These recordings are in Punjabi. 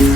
ਇੱਕ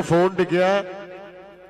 ਫੋਨ ਡਿੱਗਿਆ।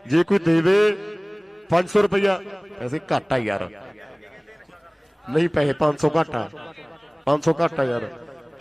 ਜੇ ਕੋਈ ਦੇਵੇ 500 ਰੁਪਇਆ ਪੈਸੇ ਘਾਟਾ ਯਾਰ। ਨਹੀਂ, ਪੈਸੇ 500 ਘਾਟਾ। ਆ 500 ਘੱਟ ਆ ਯਾਰ।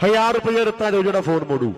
1000 ਰੁਪਇਆ ਦਿੱਤਾ ਜੋ ਜਿਹੜਾ ਫੋਨ ਮੋੜੂ।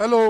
ਹੈਲੋ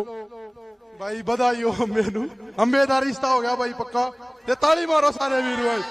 ਭਾਈ ਵਧਾਈ ਹੋ ਅੰਬੇ ਨੂੰ ਅੰਬੇ ਦਾ ਰਿਸ਼ਤਾ ਹੋ ਗਿਆ ਭਾਈ ਪੱਕਾ। ਤੇ ਤਾਲੀ ਮਾਰੋ ਸਾਰੇ ਵੀਰ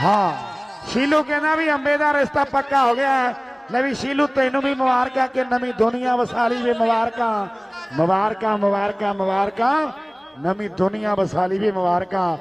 ਹਾਂ, ਸ਼ੀਲੂ ਕਹਿੰਦਾ ਵੀ ਅੰਬੇ ਦਾ ਰਿਸ਼ਤਾ ਪੱਕਾ ਹੋ ਗਿਆ ਲੈ ਵੀ ਸ਼ੀਲੂ, ਤੈਨੂੰ ਵੀ ਮੁਬਾਰਕਾਂ ਕਿ ਨਵੀਂ ਦੁਨੀਆ ਵਸਾਲੀ ਵੀ ਮੁਬਾਰਕਾਂ। ਮੁਬਾਰਕਾਂ ਮੁਬਾਰਕਾਂ ਮੁਬਾਰਕਾਂ। ਨਵੀਂ ਦੁਨੀਆ ਵਸਾਲੀ ਵੀ ਮੁਬਾਰਕਾਂ।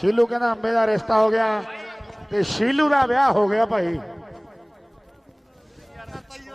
ਸ਼ੀਲੂ ਕਹਿੰਦਾ ਅੰਬੇ ਦਾ ਰਿਸ਼ਤਾ ਹੋ ਗਿਆ। ਤੇ ਸ਼ੀਲੂ ਦਾ ਵਿਆਹ ਹੋ ਗਿਆ ਭਾਈ।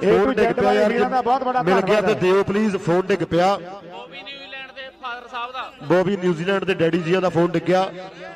ਫੋਨ ਕੋਈ ਡਿੱਗ ਪਿਆ ਯਾਰ ਵੀਰਾਂ ਦਾ ਬਹੁਤ ਵੱਡਾ ਮਿਲ ਗਿਆ ਤੇ। ਦਿਓ ਪਲੀਜ਼ ਫੋਨ ਡਿੱਗ ਪਿਆ। ਬੋਬੀ ਨਿਊਜ਼ੀਲੈਂਡ ਦੇ ਫਾਦਰ ਸਾਹਿਬ ਦਾ। ਬੋਬੀ ਨਿਊਜ਼ੀਲੈਂਡ ਦੇ ਡੈਡੀ ਜੀਆਂ ਦਾ ਫੋਨ ਡਿੱਗਿਆ।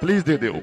ਪਲੀਜ਼ ਦੇ ਦਿਓ।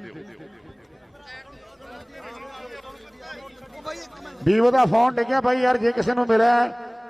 ਵੀਵੋ ਦਾ ਫੋਨ ਡਿੱਗਿਆ ਬਾਈ ਯਾਰ ਜੇ ਕਿਸੇ ਨੂੰ ਮਿਲਿਆ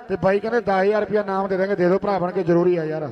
ਤੇ ਬਾਈ ਕਹਿੰਦੇ 10000 ਰੁਪਇਆ ਨਾਮ ਦੇ ਦਾਂਗੇ ਦੇ ਦਿਓ ਭਰਾ ਬਣ ਕੇ ਜ਼ਰੂਰੀ ਆ ਯਾਰ।